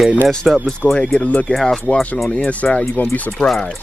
Okay, next up, let's go ahead and get a look at how it's washing on the inside. You're gonna be surprised.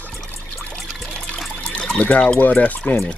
Look how well that's spinning.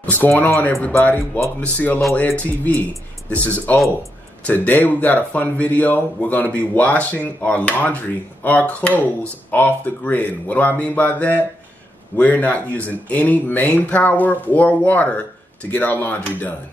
What's going on everybody? Welcome to CLO Ed TV. This is O. Today we've got a fun video. We're to be washing our laundry, our clothes off the grid. What do I mean by that? We're not using any main power or water to get our laundry done.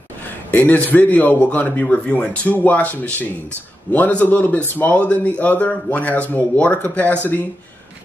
In this video, we're going to be reviewing two washing machines. One is a little bit smaller than the other. One has more water capacity.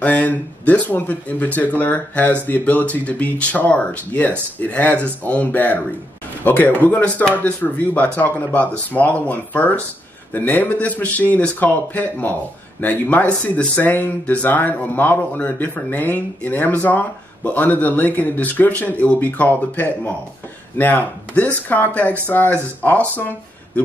And this one in particular has the ability to be charged. Yes, it has its own battery. Okay, we're going to start this review by talking about the smaller one first. The name of this machine is called PetMoll. Now you might see the same design or model under a different name in Amazon, but under the link in the description, it will be called the PetMoll. Now, this compact size is awesome. The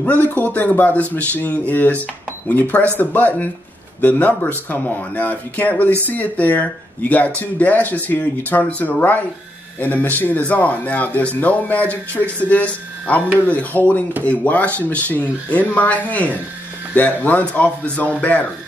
really cool thing about this machine is when you press the button, the numbers come on. Now, if you can't really see it there, you got two dashes here. You turn it to the right, and the machine is on. Now, there's no magic tricks to this. I'm literally holding a washing machine in my hand that runs off of its own battery.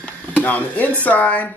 Now, on the inside,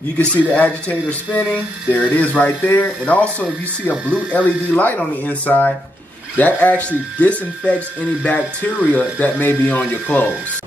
you can see the agitator spinning. There it is right there. And also, if you see a blue LED light on the inside, that actually disinfects any bacteria that may be on your clothes.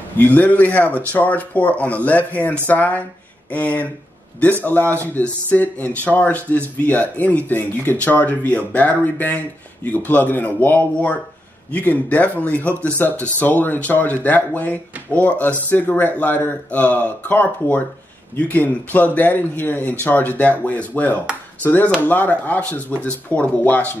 You literally have a charge port on the left hand side and this allows you to sit and charge this via anything. You can charge it via battery bank. You can plug it in a wall wart. You can definitely hook this up to solar and charge it that way or a cigarette lighter uh, car port. You can plug that in here and charge it that way as well. So there's a lot of options with this portable washing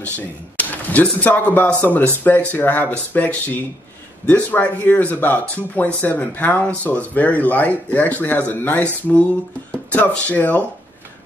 machine. Just to talk about some of the specs here, I have a spec sheet. This right here is about 2.7 pounds, so it's very light. It actually has a nice, smooth tough shell.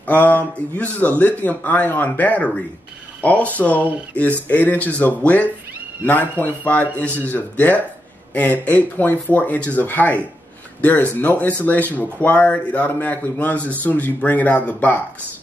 Um, it uses a lithium ion battery. Also is 8 inches of width, 9.5 inches of depth, and 8.4 inches of height. There is no installation required. It automatically runs as soon as you bring it out of the box.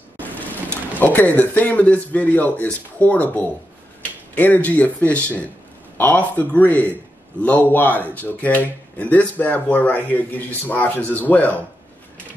Okay, the theme of this video is portable, energy efficient, off the grid, low wattage, okay? And this bad boy right here gives you some options as well.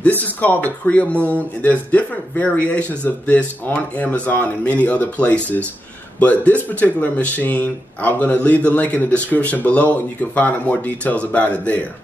This is called the CREAMOON, and there's different variations of this on Amazon and many other places. But this particular machine, I'm going to leave the link in the description below, and you can find out more details about it there.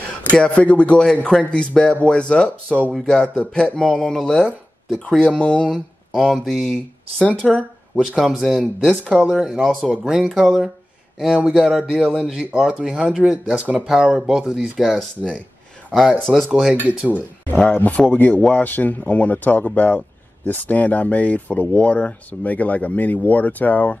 Okay, I figured we go ahead and crank these bad boys up. So we've got the PetMoll on the left, the CREAMOON on the center, which comes in this color and also a green color. And we got our DL Energy R300. That's going to power both of these guys today. All right, so let's go ahead and get to it. All right, before we get washing, I want to talk about this stand I made for the water. So make it like a mini water tower.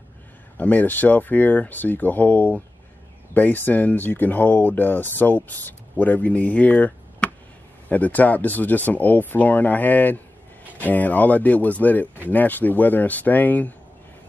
I made a shelf here so you can hold basins, you can hold uh, soaps, whatever you need here. At the top, this was just some old flooring I had. And all I did was let it naturally weather and stain.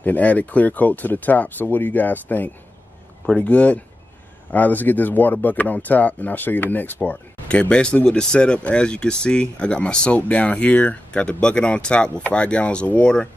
Then added clear coat to the top. So what do you guys think? Pretty good? All right, let's get this water bucket on top and I'll show you the next part. Okay, basically with the setup, as you can see, I got my soap down here, got the bucket on top with five gallons of water.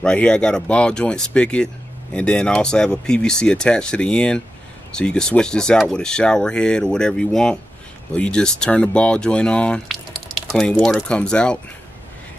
Right here, I got a ball joint spigot, and then I also have a PVC attached to the end. So you can switch this out with a shower head or whatever you want. But you just turn the ball joint on, clean water comes out.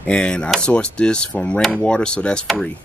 And I sourced this from rainwater, so that's free.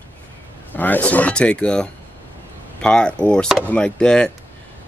All right, so you take a pot or something like that,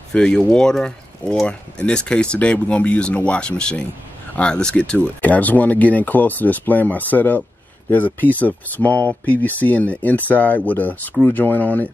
fill your water, or in this case today we're going to be using the washing machine all right let's get to it okay, i just want to get in close to display my setup there's a piece of small pvc in the inside with a screw joint on it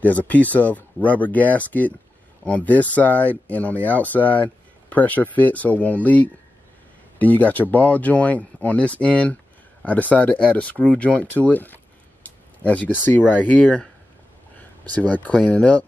there's a piece of rubber gasket on this side and on the outside pressure fit so it won't leak. Then you got your ball joint. On this end i decided to add a screw joint to it. As you can see right here Let's see if i can clean it up.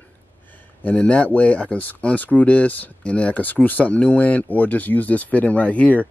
And then that way I can unscrew this and then I can screw something new in or just use this fitting right here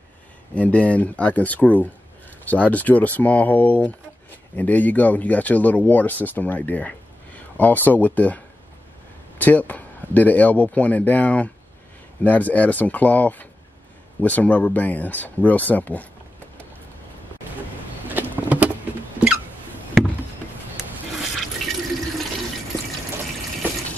and then I can screw. So I just drilled a small hole and there you go. You got your little water system right there. Also with the tip did an elbow pointing down now I just added some cloth with some rubber bands. Real simple.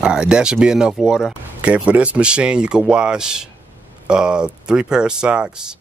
All right, that should be enough water. Okay, for this machine, you can wash uh, three pair of socks,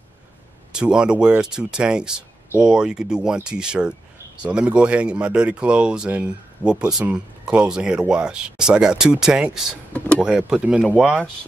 two underwears, two tanks, or you could do one t-shirt. So let me go ahead and get my dirty clothes and we'll put some clothes in here to wash. So I got two tanks. Go ahead and put them in the wash.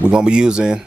We're gonna be using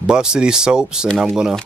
Buff City soaps and I'm gonna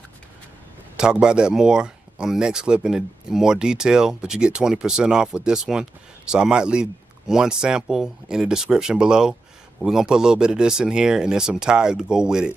talk about that more on the next clip in, in more detail, but you get 20% off with this one. So I might leave one sample in the description below. We're gonna put a little bit of this in here and then some Tide to go with it.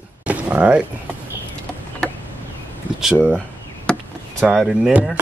All right. Get Tide in there.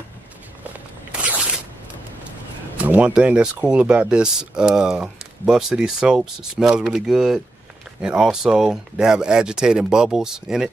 Now one thing that's cool about this uh, Buff City soaps, it smells really good. And also they have agitating bubbles in it.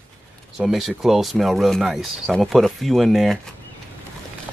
So it makes your clothes smell real nice. So I'm gonna put a few in there.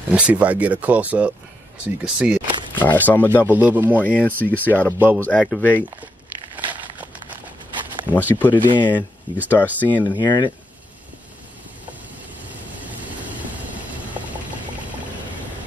Let me see if I get a close up so you can see it. All right, so I'm gonna dump a little bit more in so you can see how the bubbles activate. And once you put it in, you can start seeing and hearing it.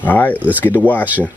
All right, let's get to washing.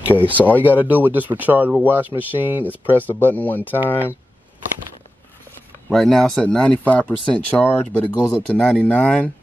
Okay, so all you gotta do with this rechargeable wash machine is press the button one time. Right now it's at 95% charge, but it goes up to 99.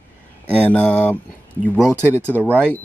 And uh, you rotate it to the right,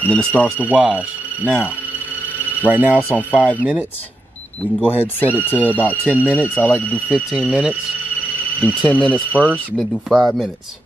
and then it starts to wash. Now, right now it's on five minutes. We can go ahead and set it to about 10 minutes. I like to do 15 minutes. Do 10 minutes first, and then do five minutes.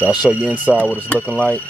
So I'll show you inside what it's looking like.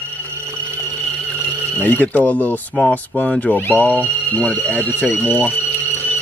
Now you could throw a little small sponge or a ball if you wanted to agitate more,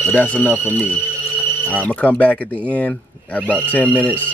but that's enough for me. I'm gonna come back at the end at about 10 minutes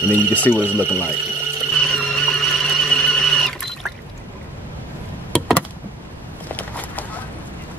and then you can see what it's looking like.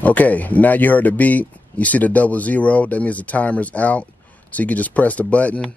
Okay, now you heard the beep. You see the double zero, that means the timer's out. So you can just press the button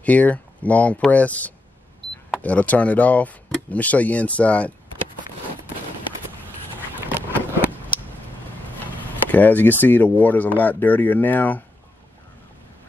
here, long press. That'll turn it off. Let me show you inside. Okay, as you can see, the water's a lot dirtier now.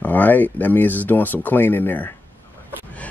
All right, that means it's doing some cleaning there.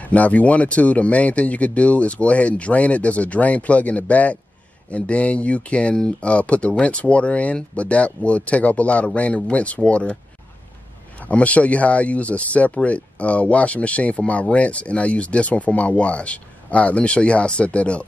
Now, if you wanted to, the main thing you could do is go ahead and drain it. There's a drain plug in the back, and then you can uh, put the rinse water in, but that will take up a lot of rain and rinse water. I'm gonna show you how I use a separate uh, washing machine for my rinse, and I use this one for my wash. All right, let me show you how I set that up.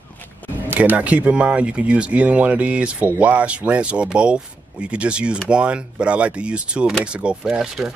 Okay, now keep in mind you can use any one of these for wash, rinse, or both. You could just use one, but I like to use two. It makes it go faster.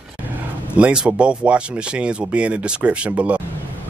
Links for both washing machines will be in the description below.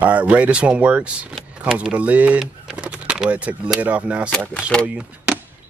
All right, Ray, this one works. Comes with a lid. Go ahead, take the lid off now so I can show you.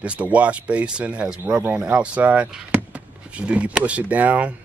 This the wash basin, has rubber on the outside. What you do, you push it down,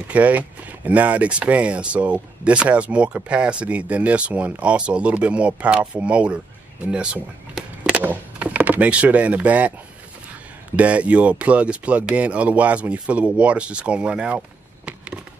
okay? And now it expands. So this has more capacity than this one. Also a little bit more powerful motor in this one. So make sure that in the back that your plug is plugged in. Otherwise, when you fill it with water, it's just gonna run out.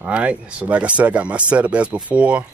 All right, so like I said, I got my setup as before.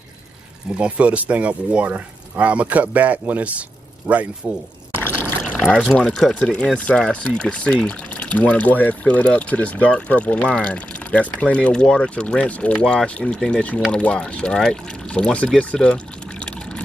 We're gonna fill this thing up with water. All right, I'm gonna cut back when it's right and full. I just wanna cut to the inside so you can see. You wanna go ahead and fill it up to this dark purple line. That's plenty of water to rinse or wash anything that you wanna wash, all right? So once it gets to the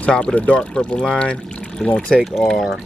top of the dark purple line, we're gonna take our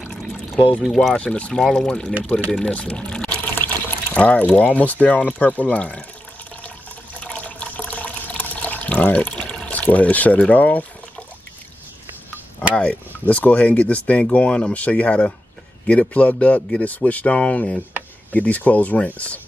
clothes we wash in the smaller one and then put it in this one. All right, we're almost there on the purple line. All right, let's go ahead and shut it off. All right, let's go ahead and get this thing going. I'm gonna show you how to get it plugged up, get it switched on, and get these clothes rinsed.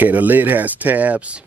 Okay, the lid has tabs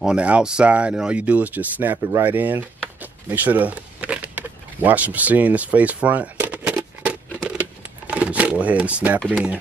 on the outside, and all you do is just snap it right in. Make sure the washing machine is face front. Just go ahead and snap it in.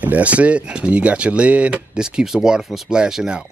And that's it. And you got your lid. This keeps the water from splashing out.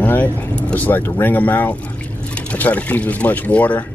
Alright, just like to wring them out. I try to keep as much water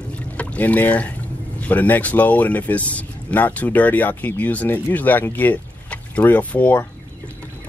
in there for the next load. And if it's not too dirty, I'll keep using it. Usually I can get three or four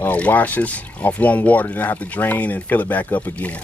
uh, washes off one water, then I have to drain and fill it back up again.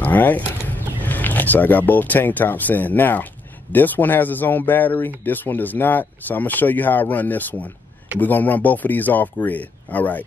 All right, so I got both tank tops in. Now, this one has its own battery. This one does not. So I'm gonna show you how I run this one. We're gonna run both of these off grid. All right.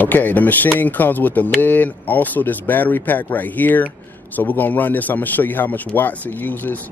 Okay, the machine comes with the lid, also this battery pack right here. So we're gonna run this. I'm gonna show you how much watts it uses.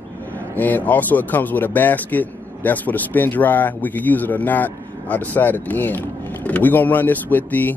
And also it comes with a basket. That's for the spin dry. We could use it or not. I'll decide at the end. We're gonna run this with the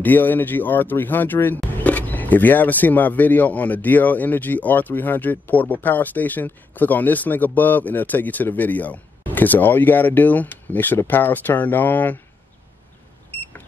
DL Energy R300. If you haven't seen my video on the DL Energy R300 portable power station, click on this link above and it'll take you to the video. Okay, so all you gotta do, make sure the power's turned on.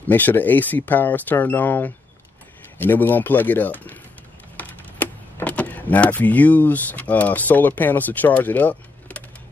Make sure the AC power is turned on. And then we're gonna plug it up. Now, if you use uh, solar panels to charge it up,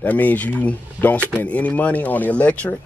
that means you don't spend any money on the electric.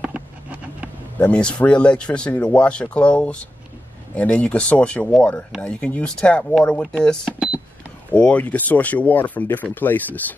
That means free electricity to wash your clothes. And then you can source your water. Now, you can use tap water with this, or you can source your water from different places.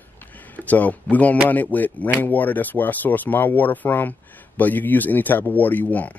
So we're gonna run it with rainwater. That's where I source my water from. But you can use any type of water you want.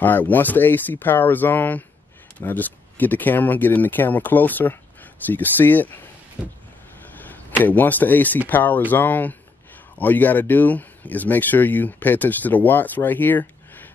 All right, once the AC power is on, now just get the camera, get in the camera closer so you can see it. Okay, once the AC power is on, all you gotta do is make sure you pay attention to the watts right here,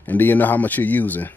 and then you know how much you're using.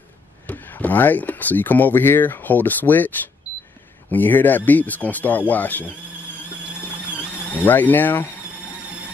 All right, so you come over here, hold the switch. When you hear that beep, it's gonna start washing. And right now,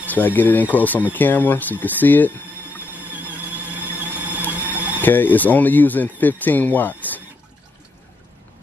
so I get it in close on the camera so you can see it. Okay, it's only using 15 watts.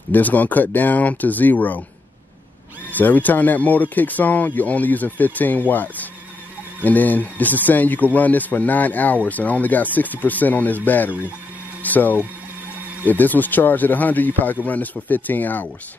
Then it's gonna cut down to zero. So every time that motor kicks on, you're only using 15 watts. And then this is saying you can run this for nine hours and I only got 60% on this battery. So if this was charged at 100, you probably could run this for 15 hours.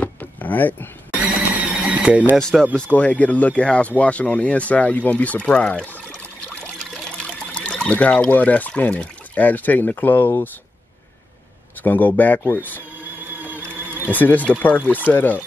All right. Okay, next up, let's go ahead and get a look at how it's washing on the inside. You're gonna be surprised. Look how well that's spinning It's agitating the clothes. It's gonna go backwards. And see, this is the perfect setup.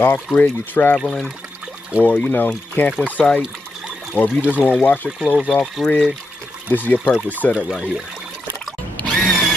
Off grid, you're traveling, or you know, camping site, or if you just want to wash your clothes off grid, this is your perfect setup right here.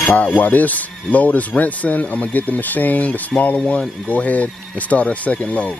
All right, while this load is rinsing, I'm gonna get the machine, the smaller one, and go ahead and start a second load.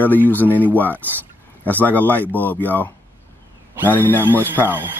Barely using any watts. That's like a light bulb, y'all. Not even that much power.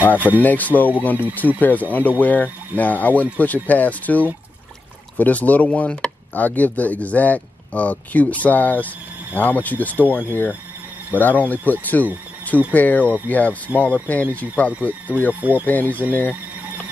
All right, for the next load, we're gonna do two pairs of underwear. Now, I wouldn't push it past two. For this little one, I'll give the exact uh, cubic size and how much you can store in here, but I'd only put two. Two pair, or if you have smaller panties, you probably put three or four panties in there.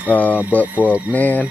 Uh, but for a man,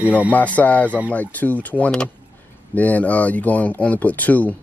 you know, my size, I'm like 220. Then uh, you're going to only put two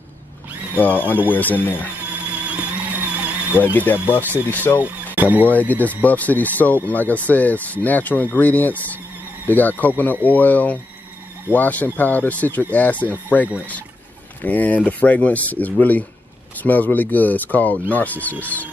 uh, underwears in there. Go ahead and get that Buff City soap. I'm going to go ahead and get this Buff City soap. And like I said, it's natural ingredients. They got coconut oil, washing powder, citric acid, and fragrance. And the fragrance is really, smells really good. It's called Narcissus.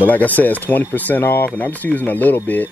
But like I said, it's 20% off. And I'm just using a little bit.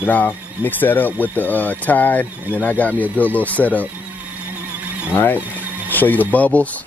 Then I'll mix that up with the uh, Tide. And then I got me a good little setup. All right. Show you the bubbles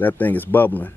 that thing is bubbling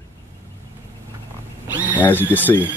as you can see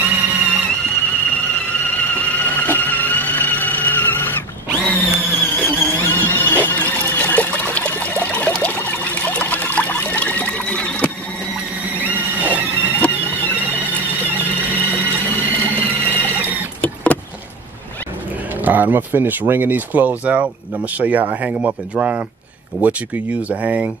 All right, finish wringing these clothes out. I'm gonna show you how I hang them up and dry them and what you could use to hang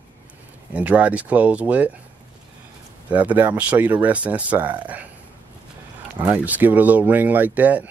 and dry these clothes with. So after that, I'm gonna show you the rest inside. All right, just give it a little ring like that.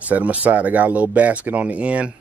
Set them aside. I got a little basket on the end.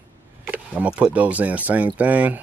I'm gonna put those in, same thing.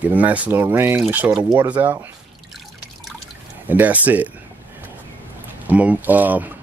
Get a nice little ring, make sure the water's out. And that's it. I'm gonna uh,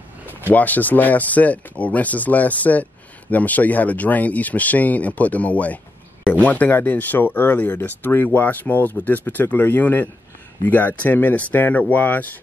wash this last set or rinse this last set then I'm gonna show you how to drain each machine and put them away. Okay, one thing I didn't show earlier, there's three wash modes with this particular unit. You got 10 minute standard wash,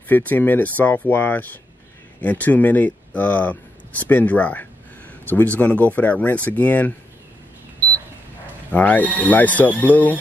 15 minute soft wash, and two minute uh, spin dry. So we're just gonna go for that rinse again. All right, it lights up blue.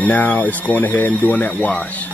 Now it's going ahead and doing that wash.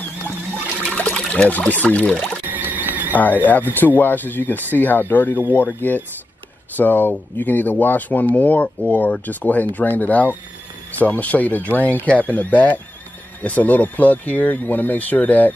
As you can see here. All right, after two washes, you can see how dirty the water gets. So you can either wash one more or just go ahead and drain it out. So I'm gonna show you the drain cap in the back. It's a little plug here. You wanna make sure that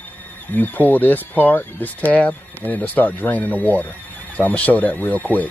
you pull this part, this tab, and it'll start draining the water. So I'm gonna show that real quick.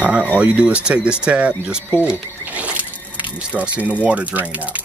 All right, all you do is take this tab and just pull. You start seeing the water drain out.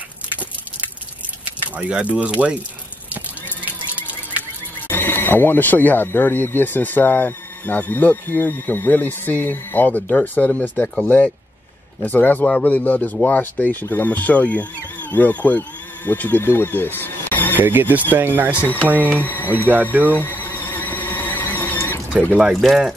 All you gotta do is wait. I want to show you how dirty it gets inside. Now, if you look here, you can really see all the dirt sediments that collect. And so that's why I really love this wash station because I'm going to show you real quick what you could do with this. Okay, to get this thing nice and clean, all you got to do take it like that.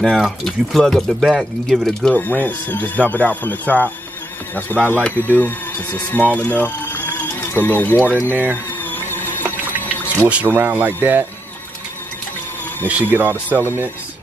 Now, if you plug up the back, you give it a good rinse and just dump it out from the top. That's what I like to do since it's small enough. Put a little water in there. Swoosh it around like that. Make sure you get all the sediments.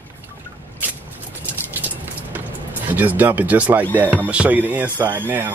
And just dump it just like that. I'm gonna show you the inside now,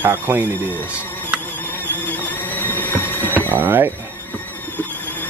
how clean it is. All right.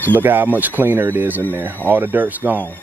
So look how much cleaner it is in there. All the dirt's gone.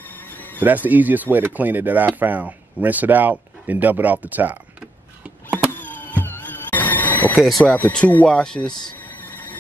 So that's the easiest way to clean it that I found. Rinse it out, then dump it off the top. Okay, so after two washes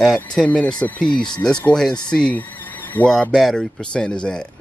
at 10 minutes apiece, let's go ahead and see where our battery percent is at.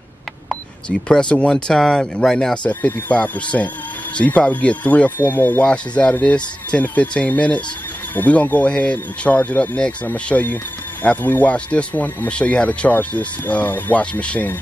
So you press it one time, and right now it's at 55%. So you probably get three or four more washes out of this, 10 to 15 minutes. But we're gonna go ahead and charge it up next. And I'm gonna show you, after we wash this one, I'm gonna show you how to charge this uh, washing machine.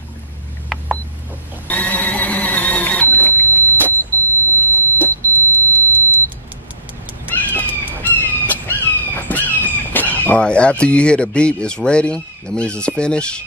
All right, after you hear the beep, it's ready. That means it's finished.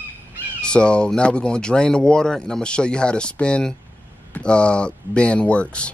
So now we're gonna drain the water and I'm gonna show you how the spin uh, bin works.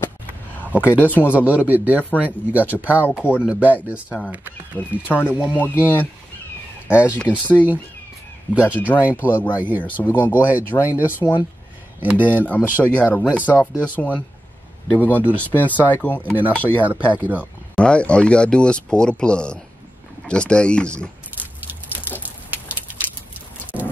Okay, this one's a little bit different. You got your power cord in the back this time. But if you turn it one more again, as you can see, you got your drain plug right here. So we're gonna go ahead and drain this one. And then I'm gonna show you how to rinse off this one. Then we're gonna do the spin cycle and then I'll show you how to pack it up. All right, all you gotta do is pull the plug. Just that easy.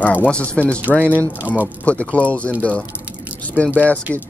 All right, once it's finished draining, I'm gonna put the clothes in the spin basket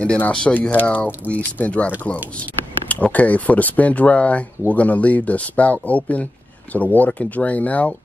and then I'll show you how we spin dry the clothes. Okay, for the spin dry, we're gonna leave the spout open so the water can drain out.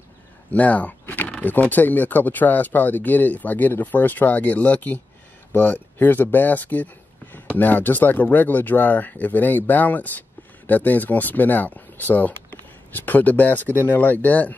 Now, it's gonna take me a couple tries probably to get it. If I get it the first try, I get lucky. But here's the basket. Now, just like a regular dryer, if it ain't balanced, that thing's gonna spin out. So just put the basket in there like that.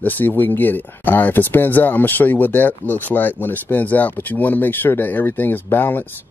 Let's see if we can get it. All right, if it spins out, I'm gonna show you what that looks like when it spins out, but you wanna make sure that everything is balanced.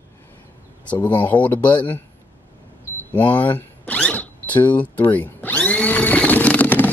So we're gonna hold the button. One, two, three.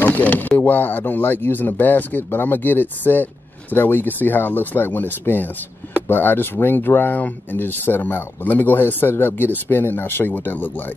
Okay, why I don't like using a basket, but I'm gonna get it set so that way you can see how it looks like when it spins. But I just ring dry them and just set them out. But let me go ahead and set it up, get it spinning, and I'll show you what that look like.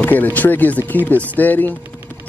Okay, the trick is to keep it steady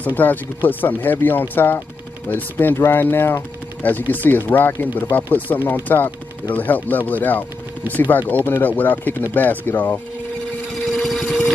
Sometimes you can put something heavy on top, let it spin drying now. As you can see, it's rocking, but if I put something on top, it'll help level it out. Let me see if I can open it up without kicking the basket off.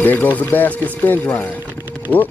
There goes the basket spin drying. Whoop.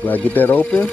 So I get that open.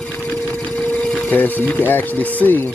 Okay, so you can actually see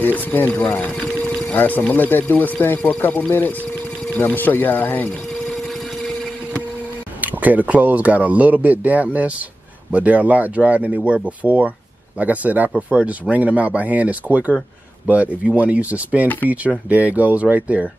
it spin drying. All right, so I'm gonna let that do its thing for a couple minutes, and I'm gonna show you how I hang it. Okay, the clothes got a little bit dampness but they're a lot drier than they were before. Like I said, I prefer just wringing them out by hand. It's quicker. But if you want to use the spin feature, there it goes right there.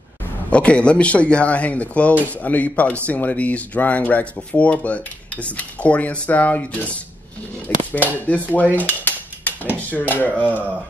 Okay, let me show you how I hang the clothes. I know you've probably seen one of these drying racks before, but it's accordion style. You just expand it this way. Make sure your uh,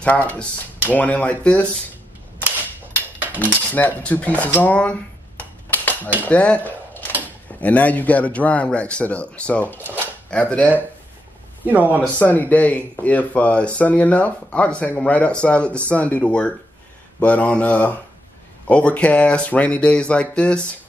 top is going in like this. You snap the two pieces on like that. And now you've got a drying rack set up. So after that, you know, on a sunny day, if uh, it's sunny enough, I'll just hang them right outside, let the sun do the work. But on uh, overcast, rainy days like this,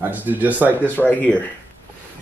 I just do just like this right here.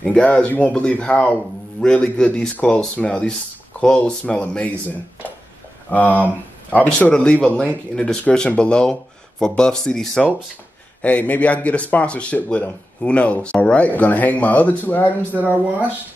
And guys, you won't believe how really good these clothes smell. These clothes smell amazing. Um, I'll be sure to leave a link in the description below for Buff City Soaps. Hey, maybe I can get a sponsorship with them. Who knows? All right, gonna hang my other two items that I washed.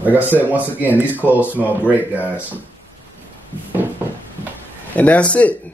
Like I said, once again, these clothes smell great, guys. And that's it.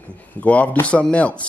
Go off do something else.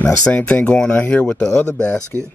Now, same thing going on here with the other basket.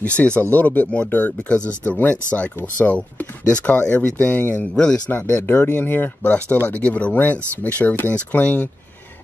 You see it's a little bit more dirt because it's the rinse cycle. So this caught everything and really it's not that dirty in here, but I still like to give it a rinse, make sure everything's clean.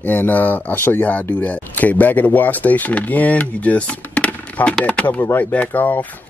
And uh, I'll show you how I do that. Okay, back at the wash station again, you just pop that cover right back off.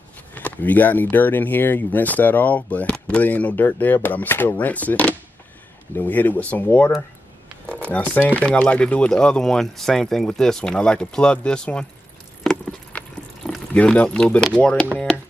If you got any dirt in here, you rinse that off, but really ain't no dirt there, but I'm still rinse it. And then we hit it with some water. Now, same thing I like to do with the other one, same thing with this one. I like to plug this one Get a little bit of water in there.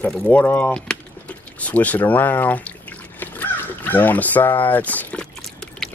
Cut the water off. Swish it around. Go on the sides.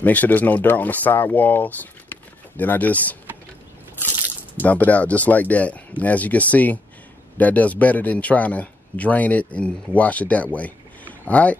Make sure there's no dirt on the side walls. Then I just dump it out just like that. And as you can see, that does better than trying to drain it and wash it that way. All right.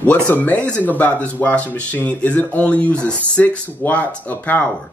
What's amazing about this washing machine is it only uses six watts of power.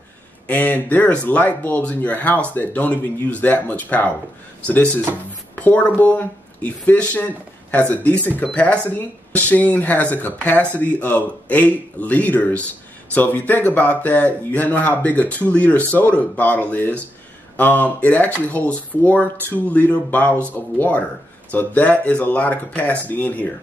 And there's light bulbs in your house that don't even use that much power. So this is portable, efficient, has a decent capacity. Machine has a capacity of eight liters. So if you think about that, you know how big a two liter soda bottle is. Um, it actually holds four two liter bottles of water. So that is a lot of capacity in here.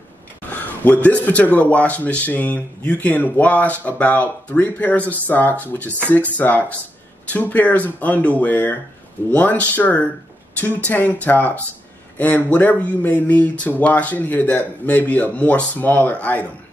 With this particular washing machine, you can wash about three pairs of socks, which is six socks, two pairs of underwear, one shirt, two tank tops, and whatever you may need to wash in here that may be a more smaller item.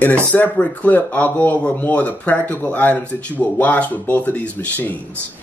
In a separate clip, I'll go over more of the practical items that you will wash with both of these machines.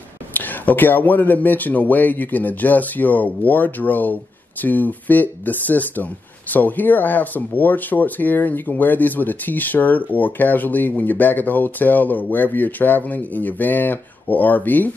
Okay, I wanted to mention a way you can adjust your wardrobe to fit the system. So here I have some board shorts here and you can wear these with a t-shirt or casually when you're back at the hotel or wherever you're traveling in your van or RV.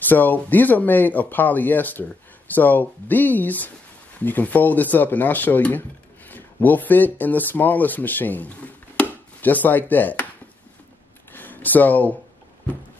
So these are made of polyester. So these, you can fold this up and I'll show you, will fit in the smallest machine. Just like that. So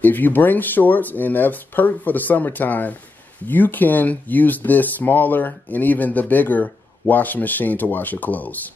if you bring shorts, and that's perfect for the summertime, you can use this smaller and even the bigger washing machine to wash your clothes.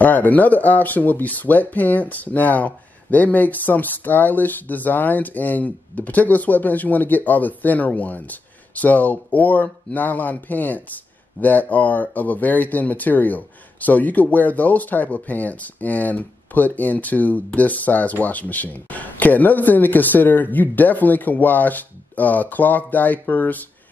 All right, another option would be sweatpants. Now, they make some stylish designs, and the particular sweatpants you want to get are the thinner ones. So, or nylon pants that are of a very thin material. So you could wear those type of pants and put into this size washing machine. Okay, another thing to consider, you definitely can wash uh, cloth diapers,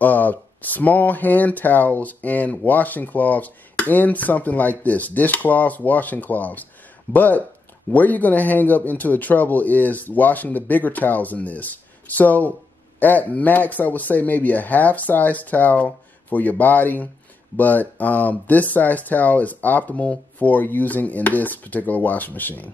uh, small hand towels and washing cloths in something like this dishcloths washing cloths. But where you're going to hang up into a trouble is washing the bigger towels in this. So at max i would say maybe a half size towel for your body but um, this size towel is optimal for using in this particular washing machine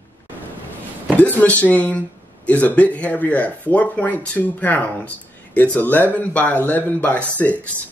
this machine is a bit heavier at 4.2 pounds it's 11 by 11 by 6.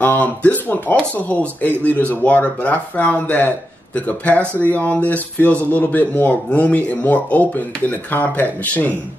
Um, this one also holds 8 liters of water, but I found that the capacity on this feels a little bit more roomy and more open than the compact machine.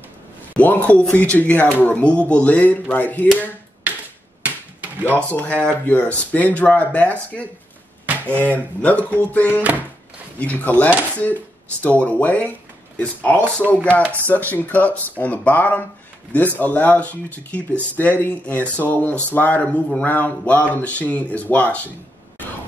One cool feature, you have a removable lid right here. You also have your spin dry basket. And another cool thing, you can collapse it, store it away. It's also got suction cups on the bottom this allows you to keep it steady and so it won't slide or move around while the machine is washing.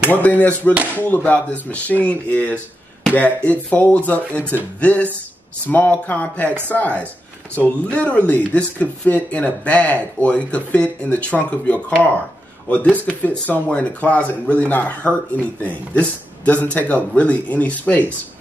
One thing that's really cool about this machine is that it folds up into this small compact size. So literally this could fit in a bag or it could fit in the trunk of your car or this could fit somewhere in the closet and really not hurt anything. This doesn't take up really any space.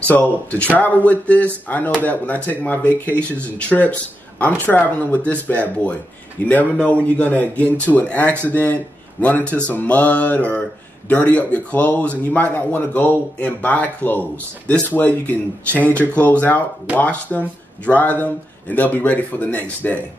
So to travel with this, I know that when I take my vacations and trips, I'm traveling with this bad boy. You never know when you're gonna get into an accident, run into some mud, or dirty up your clothes, and you might not want to go and buy clothes. This way, you can change your clothes out, wash them, dry them, and they'll be ready for the next day.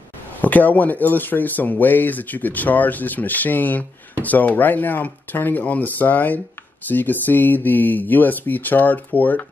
Okay, I want to illustrate some ways that you could charge this machine. So right now, I'm turning it on the side so you can see the USB charge port.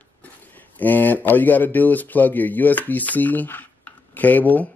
And all you got to do is plug your USB-C cable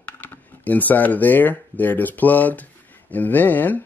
inside of there. There it is plugged. And then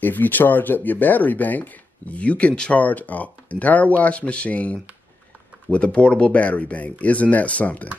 if you charge up your battery bank, you can charge an entire wash machine with a portable battery bank. Isn't that something?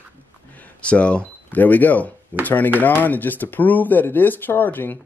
So there we go. We're turning it on and just to prove that it is charging,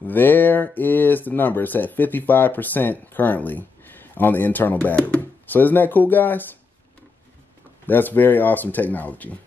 there is the number. It's at 55% currently on the internal battery. So isn't that cool, guys? That's very awesome technology.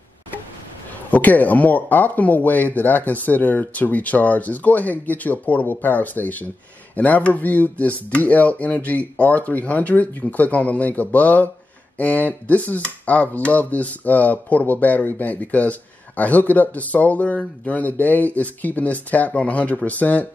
Okay, a more optimal way that I consider to recharge is go ahead and get you a portable power station. And I've reviewed this DL Energy R300. You can click on the link above. And this is, I've loved this uh, portable battery bank because I hook it up to solar during the day. It's keeping this tapped on 100%.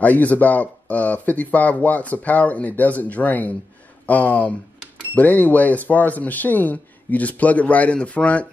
I use about uh, 55 watts of power and it doesn't drain. Um, but anyway, as far as the machine, you just plug it right in the front.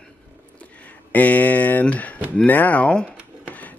And now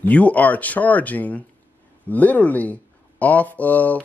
you are charging literally off of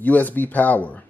USB power.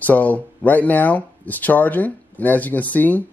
So right now it's charging. And as you can see,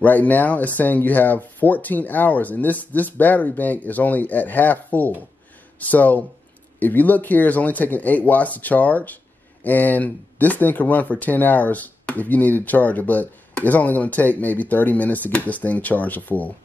right now it's saying you have 14 hours. And this, this battery bank is only at half full. So if you look here, it's only taking 8 watts to charge. And this thing can run for 10 hours if you need to charge it. But it's only going to take maybe 30 minutes to get this thing charged to full.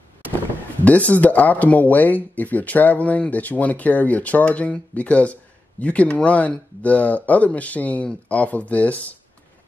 This is the optimal way if you're traveling that you want to carry your charging because you can run the other machine off of this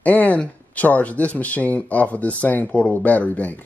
and charge this machine off of this same portable battery bank.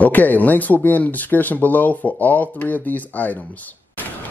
Okay, links will be in the description below for all three of these items.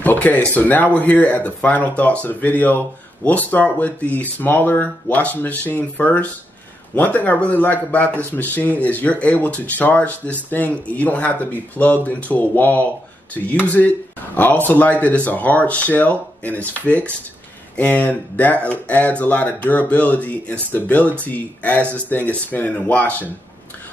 Okay, so now we're here at the final thoughts of the video. We'll start with the smaller washing machine first. One thing I really like about this machine is you're able to charge this thing. You don't have to be plugged into a wall to use it. I also like that it's a hard shell and it's fixed. And that adds a lot of durability and stability as this thing is spinning and washing.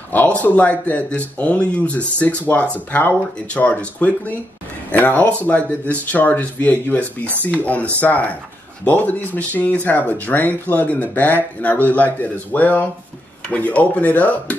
I also like that this only uses 6 watts of power and charges quickly. And I also like that this charges via USB-C on the side. Both of these machines have a drain plug in the back, and I really like that as well. When you open it up,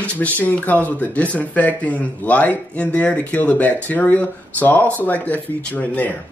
each machine comes with a disinfecting light in there to kill the bacteria. So I also like that feature in there.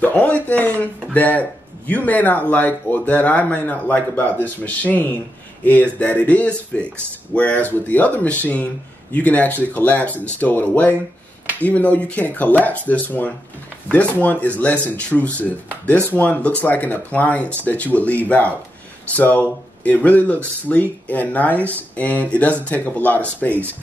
The only thing that you may not like or that I may not like about this machine is that it is fixed. Whereas with the other machine, you can actually collapse it and stow it away. Even though you can't collapse this one, this one is less intrusive. This one looks like an appliance that you would leave out. So it really looks sleek and nice and it doesn't take up a lot of space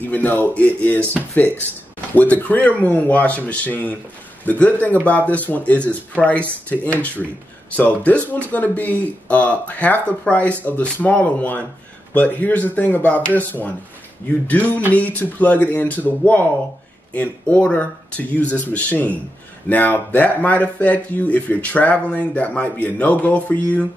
even though it is fixed. With the CREAMOON washing machine, the good thing about this one is its price to entry. So this one's going to be uh, half the price of the smaller one. But here's the thing about this one. You do need to plug it into the wall in order to use this machine. Now, that might affect you if you're traveling. That might be a no-go for you.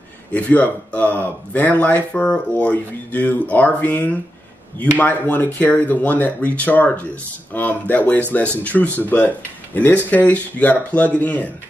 If you're a, a van lifer or you do RVing, you might want to carry the one that recharges. Um, that way it's less intrusive. But in this case, you got to plug it in.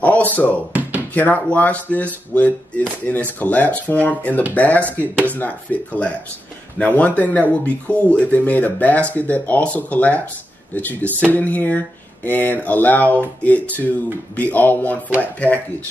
Also, you cannot wash this with its in its collapse form, and the basket does not fit collapse. Now, one thing that would be cool if they made a basket that also collapsed that you could sit in here and allow it to be all one flat package.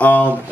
Um,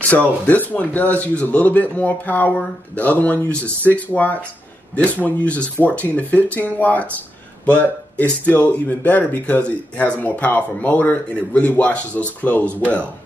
so this one does use a little bit more power. The other one uses 6 watts. This one uses 14 to 15 watts, but it's still even better because it has a more powerful motor and it really washes those clothes well.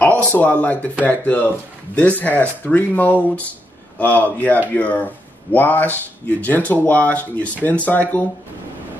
Also, I like the fact of this has three modes. Uh, you have your wash, your gentle wash, and your spin cycle.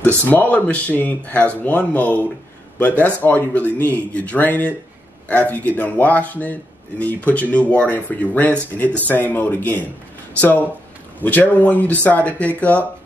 The smaller machine has one mode, but that's all you really need. You drain it after you get done washing it, and then you put your new water in for your rinse and hit the same mode again. So whichever one you decide to pick up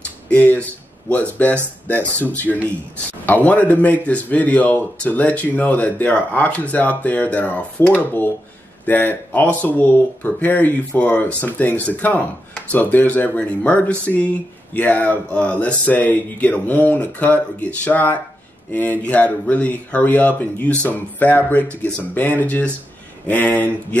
is what's best that suits your needs. I wanted to make this video to let you know that there are options out there that are affordable that also will prepare you for some things to come. So if there's ever an emergency, you have, uh, let's say you get a wound, a cut, or get shot, and you had to really hurry up and use some fabric to get some bandages, and you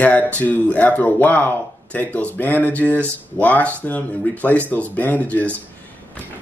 had to, after a while, take those bandages, wash them, and replace those bandages.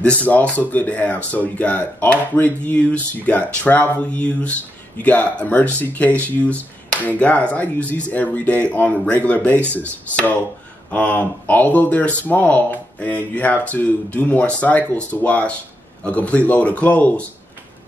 This is also good to have. So you got off-grid use, you got travel use, you got emergency case use, and guys, I use these every day on a regular basis. So um, although they're small and you have to do more cycles to wash a complete load of clothes,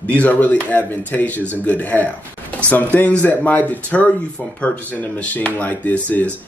these are really advantageous and good to have. Some things that might deter you from purchasing a machine like this is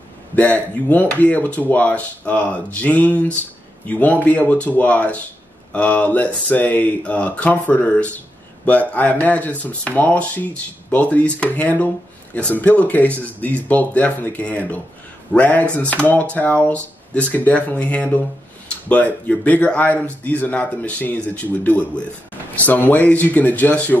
that you won't be able to wash uh, jeans, you won't be able to wash, uh, let's say, uh, comforters, but I imagine some small sheets both of these can handle, and some pillowcases these both definitely can handle. Rags and small towels, this can definitely handle, but your bigger items, these are not the machines that you would do it with. Some ways you can adjust your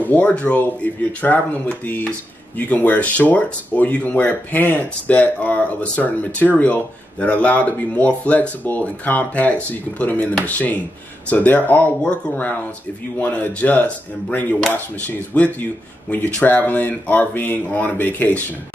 wardrobe if you're traveling with these you can wear shorts or you can wear pants that are of a certain material that are allowed to be more flexible and compact so you can put them in the machine. So there are workarounds if you want to adjust and bring your washing machines with you when you're traveling, RVing, or on a vacation.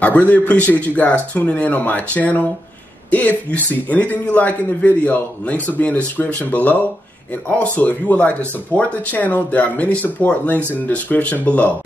I really appreciate you guys tuning in on my channel. If you see anything you like in the video, links will be in the description below. And also, if you would like to support the channel, there are many support links in the description below.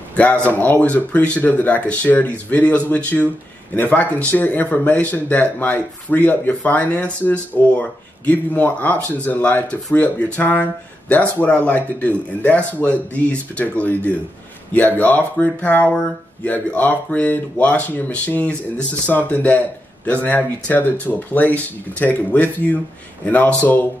Guys, I'm always appreciative that I can share these videos with you. And if I can share information that might free up your finances or give you more options in life to free up your time, that's what I like to do. And that's what these particularly do. You have your off-grid power, you have your off-grid washing your machines, and this is something that doesn't have you tethered to a place. You can take it with you and also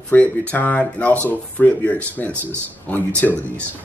free up your time and also free up your expenses on utilities.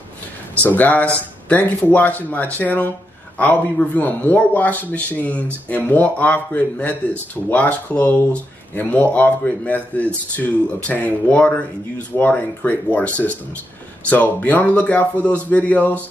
So guys, Thank you for watching my channel. I'll be reviewing more washing machines and more off-grid methods to wash clothes and more off-grid methods to obtain water and use water and create water systems. So be on the lookout for those videos.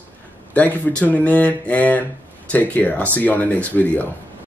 Thank you for tuning in and take care. I'll see you on the next video.